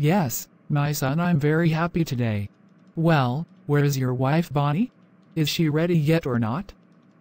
Yes, my son, I'm very happy today. Well, where is your wife, Bonnie? Is she ready yet or not?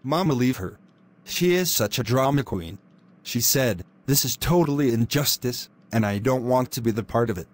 Mama, leave her. She is such a drama queen. She said, This is totally injustice, and I don't want to be the part of it.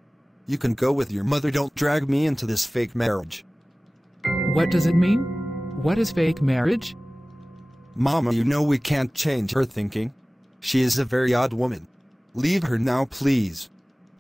You can go with your mother, don't drag me into this fake marriage. What does it mean? What is fake marriage? Mama, you know we can't change her thinking. She is a very odd woman. Leave her now, please.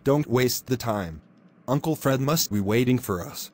Don't waste the time. Uncle Fred must be waiting for us.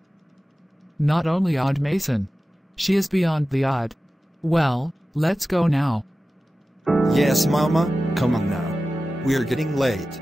Not only odd Mason. She is beyond the odd. Well, let's go now. Yes, Mama, come on now. We are getting late.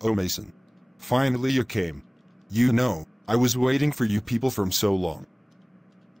Oh, Mason. Finally, you came. You know, I was waiting for you people from so long.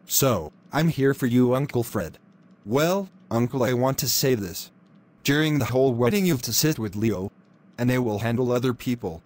So, I'm here for you, Uncle Fred. Well, Uncle, I want to say this. During the whole wedding, you've to sit with Leo, and they will handle other people.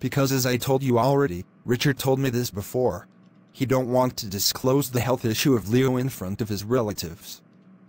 Because as I told you already, Richard told me this before. He don't want to disclose the health issue of Leo in front of his relatives.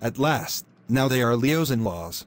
At last, now they are Leo's in-laws.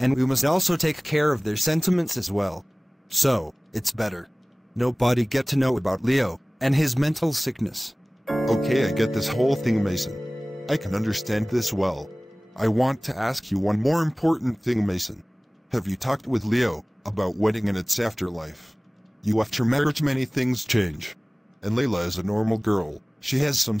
And we must also take care of their sentiments as well. So, it's better. Nobody get to know about Leo, and his mental sickness. Okay, I get this whole thing, Mason. I can understand this well. I want to ask you one more important thing, Mason. Have you talked with Leo about wedding and its afterlife? You after marriage many things change. And Layla is a normal girl. She has some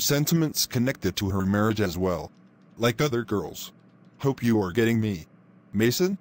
sentiments connected to her marriage as well. Like other girls. Hope you are getting me. Mason?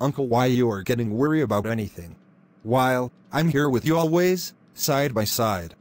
Uncle, why you are getting worried about anything? While, I'm here with you always, side by side.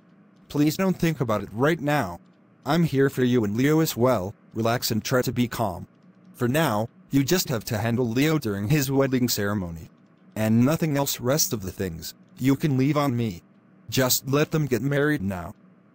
Please don't think about it right now. I'm here for you and Leo as well, relax and try to be calm. For now, you just have to handle Leo during his wedding ceremony. And nothing else rest of the things, you can leave on me. Just let them get married now.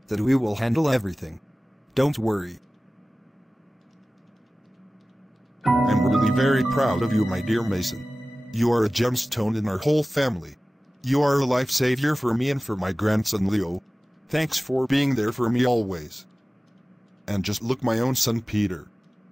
That we will handle everything. Don't worry. I'm really very proud of you, my dear Mason. You are a gemstone in our whole family. You are a life savior for me and for my grandson Leo. Thanks for being there for me always. And just look my own son Peter.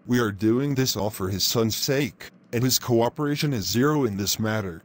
We are doing this all for his son's sake, and his cooperation is zero in this matter.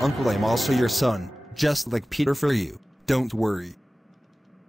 Uncle, I'm also your son, just like Peter for you. Don't worry.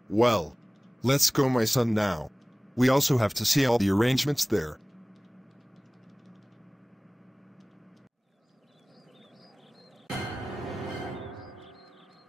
Well, let's go my son now. We also have to see all the arrangements there.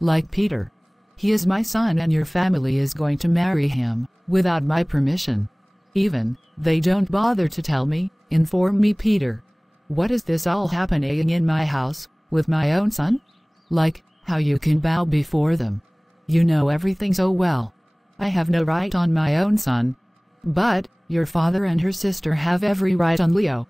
Like Peter. He is my son and your family is going to marry him, without my permission. Even, they don't bother to tell me, inform me Peter. What is this all happening in my house, with my own son? Like, how you can bow before them. You know everything so well. I have no right on my own son. But, your father and her sister have every right on Leo.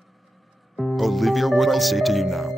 Olivia, what I'll say to you now.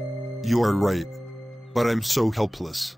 You are right. But I'm so helpless.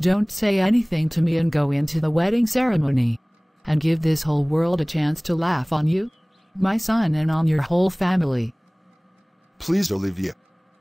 Don't say anything to me and go into the wedding ceremony. And give this whole world a chance to laugh on you, my son, and on your whole family. Please, Olivia.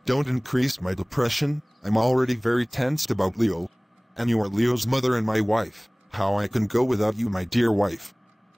Don't increase my depression. I'm already very tensed about Leo. And you are Leo's mother and my wife. How I can go without you, my dear wife.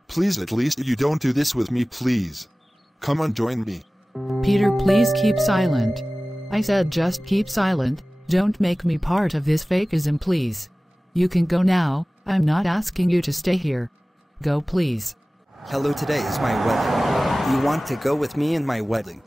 Please, at least you don't do this with me, please. Come on, join me. Peter, please keep silent. I said just keep silent. Don't make me part of this fakeism, please. You can go now, I'm not asking you to stay here. Go, please. Hello, today is my wedding. You want to go with me in my wedding?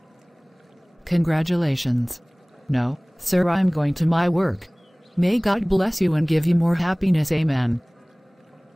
Congratulations. No, sir, I'm going to my work. May God bless you and give you more happiness, amen.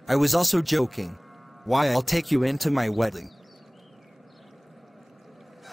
I was also joking. Why, I'll take you into my wedding.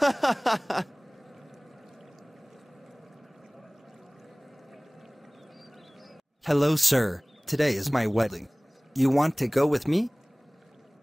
Hello, sir. Today is my wedding. You want to go with me?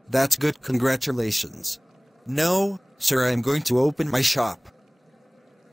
That's good, congratulations. No, sir, I'm going to open my shop.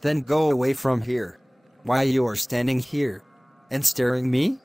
Then go away from here. Why you are standing here and staring me?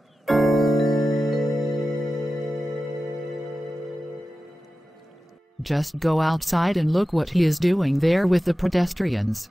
Just go outside and look what he is doing there with the pedestrians.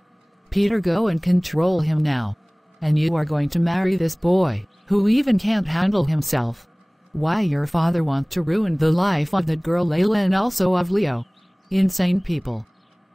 Peter, go and control him now. And you are going to marry this boy, who even can't handle himself. Why your father wants to ruin the life of that girl Layla and also of Leo. Insane people.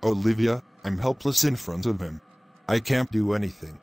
Olivia, I'm helpless in front of him. I can't do anything.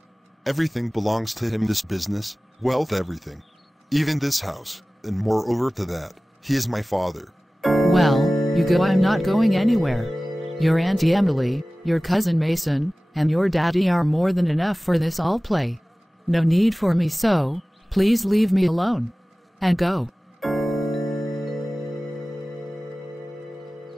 Everything belongs to him this business, wealth, everything. Even this house, and moreover to that, he is my father. Well, you go, I'm not going anywhere. Your Auntie Emily, your cousin Mason, and your daddy are more than enough for this all play. No need for me, so please leave me alone. And go.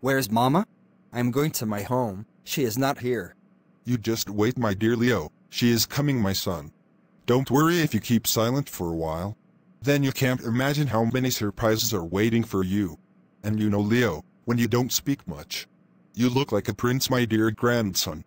Where's Mama? I'm going to my home. She is not here. You just wait, my dear Leo. She is coming, my son. Don't worry if you keep silent for a while. Then you can't imagine how many surprises are waiting for you. And you know, Leo, when you don't speak much, you look like a prince, my dear grandson.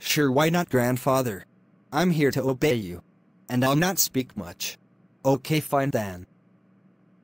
Sure, why not, grandfather? I'm here to obey you. And I'll not speak much. Okay, fine then.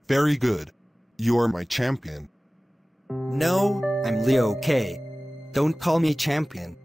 Very good. You are my champion. No, I'm Leo K. Don't call me champion.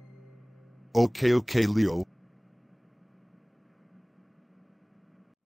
Okay, okay, Leo.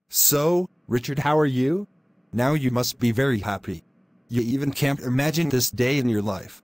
So, Richard, how are you? Now you must be very happy. You even can't imagine this day in your life.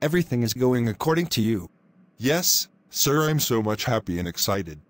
Everything is going according to you. Yes, sir, I'm so much happy and excited.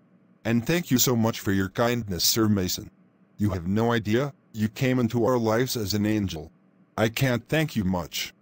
And thank you so much for your kindness, Sir Mason. You have no idea, you came into our lives as an angel. I can't thank you much.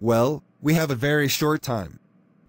Well, we have a very short time.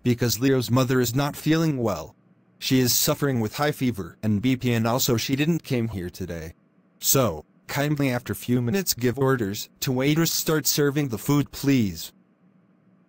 Because Leo's mother is not feeling well. She is suffering with high fever and BP and also she didn't came here today. So, kindly after few minutes give orders to waiters start serving the food please.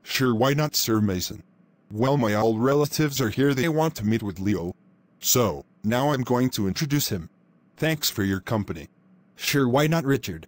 Sure, why not, Sir Mason? Well, my old relatives are here, they want to meet with Leo. So, now I'm going to introduce him. Thanks for your company. Sure, why not Richard?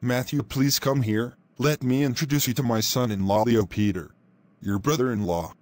Matthew, please come here. Let me introduce you to my son-in-law Leo Peter. Your brother-in-law.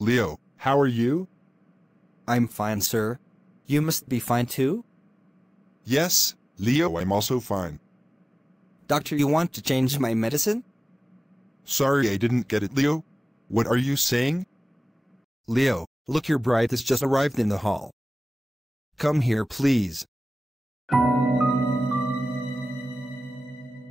Leo, how are you? I'm fine, sir. You must be fine too? Yes, Leo, I'm also fine. Doctor, you want to change my medicine? Sorry I didn't get it, Leo. What are you saying? Leo, look your bride has just arrived in the hall. Come here please.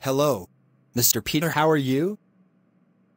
Hello. Mr. Peter, how are you?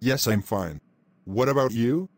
Yes, I'm fine. What about you?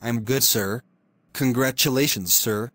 I'm good, sir. Congratulations, sir.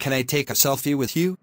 Can I take a selfie with you?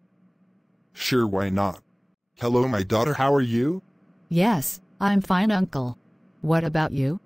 Sure, why not? Hello, my daughter, how are you? Yes, I'm fine, Uncle. What about you?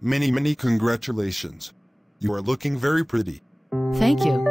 Many, many congratulations. You are looking very pretty. Thank you.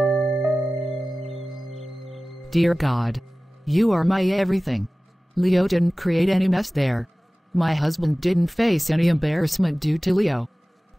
Dear God, you are my everything. Leo didn't create any mess there. My husband didn't face any embarrassment due to Leo.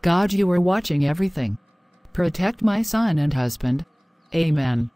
God, you are watching everything. Protect my son and husband. Amen.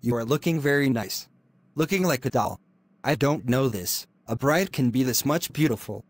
You are looking very nice. Looking like a doll. I don't know this. A bride can be this much beautiful.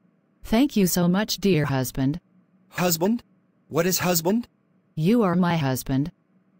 Thank you so much, dear husband. Husband? What is husband? You are my husband.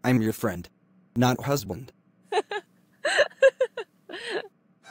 I'm your friend, not husband.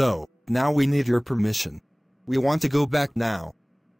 So, now we need your permission. We want to go back now.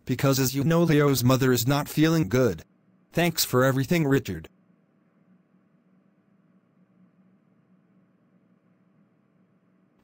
Because as you know Leo's mother is not feeling good. Thanks for everything Richard.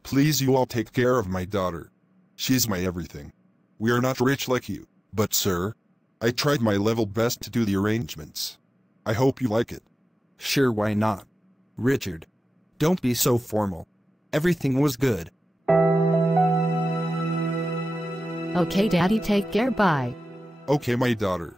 Please you all take care of my daughter. She's my everything. We are not rich like you, but sir, I tried my level best to do the arrangements. I hope you like it. Sure why not? Richard. Don't be so formal. Everything was good. Okay, Daddy, take care. Bye. Okay, my daughter.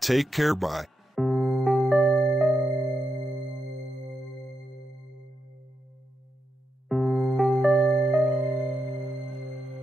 Take care, bye.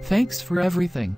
Thanks for everything.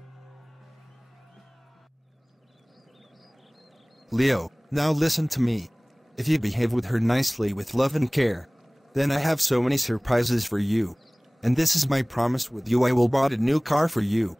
Leo, now listen to me. If you behave with her nicely with love and care, Then I have so many surprises for you. And this is my promise with you I will bought a new car for you.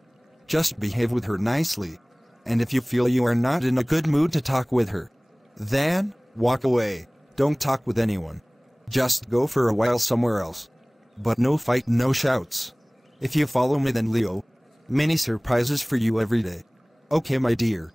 Just behave with her nicely. And if you feel you are not in a good mood to talk with her, then walk away. Don't talk with anyone. Just go for a while somewhere else. But no fight, no shouts. If you follow me then Leo, many surprises for you every day. Okay my dear.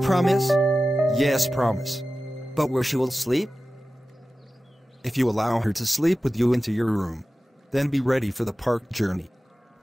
Promise? Yes, promise. But where she will sleep? If you allow her to sleep with you into your room, then be ready for the park journey.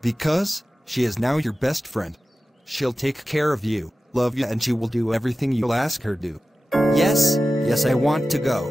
Because, she is now your best friend. She'll take care of you, love you and she will do everything you'll ask her to. Yes, yes I want to go.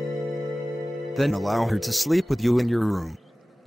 Then allow her to sleep with you in your room.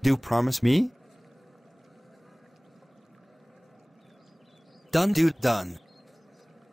Do promise me? Done dude done.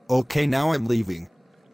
Okay now I'm leaving.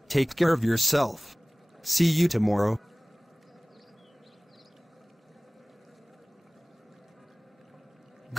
Take care of yourself. See you tomorrow.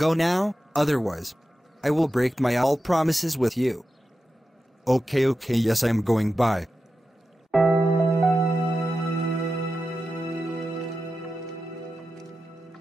Go now, otherwise. I will break my all promises with you. Okay okay yes I'm going bye.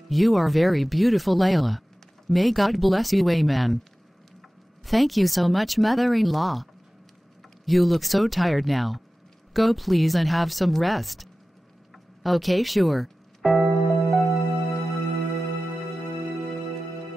You are very beautiful, Layla. May God bless you, amen. Thank you so much, mother in law. You look so tired now. Go please and have some rest. Okay, sure.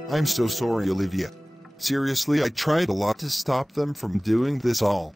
I'm so sorry, Olivia. Seriously, I tried a lot to stop them from doing this all.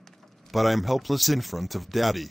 But I'm helpless in front of Daddy.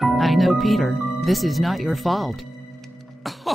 I know, Peter, this is not your fault.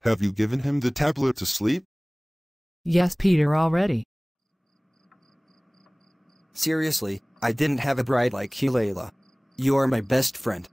Have you given him the tablet to sleep? Yes, Peter, already. Seriously, I didn't have a bride like you, Layla. You are my best friend.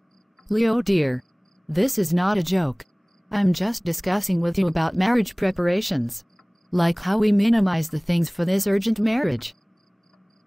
Leo, dear. This is not a joke. I'm just discussing with you about marriage preparations. Like how we minimize the things for this urgent marriage.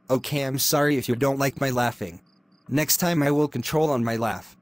Okay, I'm sorry if you don't like my laughing. Next time I will control on my laugh.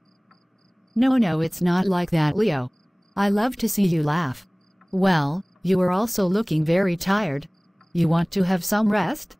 No, no, it's not like that, Leo. I love to see you laugh. Well, you are also looking very tired. You want to have some rest?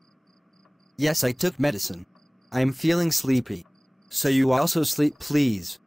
Yes, I took medicine. I am feeling sleepy. So you also sleep, please.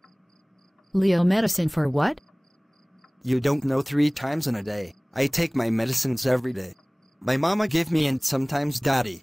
Leo, medicine for what? You don't know three times in a day. I take my medicines every day. My mama give me and sometimes daddy.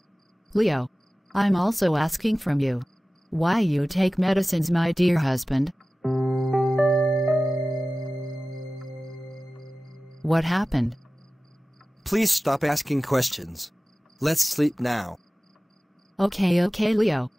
Leo, I'm also asking from you. Why you take medicines, my dear husband? What happened? Please stop asking questions. Let's sleep now. Okay, okay, Leo.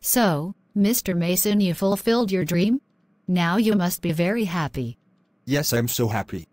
So, Mr. Mason, you fulfilled your dream? Now you must be very happy. Yes, I'm so happy.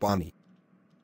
Bonnie.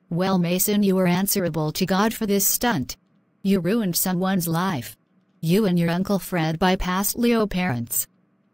Well, Mason, you were answerable to God for this stunt. You ruined someone's life. You and your Uncle Fred bypassed Leo parents.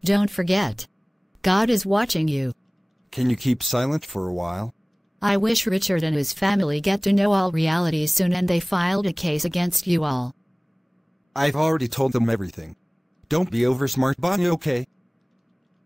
Don't forget. God is watching you. Can you keep silent for a while? I wish Richard and his family get to know all reality soon and they filed a case against you all. I've already told them everything. Don't be over smart, Bonnie, okay?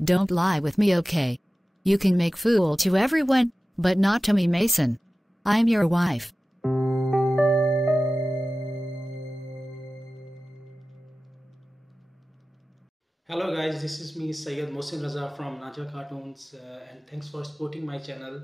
Don't lie with me, okay? You can make fool to everyone, but not to me, Mason. I'm your wife. Hello guys, this is me Sayed Mohsin Raza from Najja Cartoons uh, and thanks for supporting my channel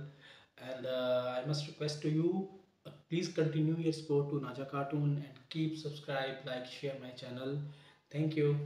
and uh, I must request to you uh, please continue your support to Najja Cartoon and keep subscribe like share my channel. Thank you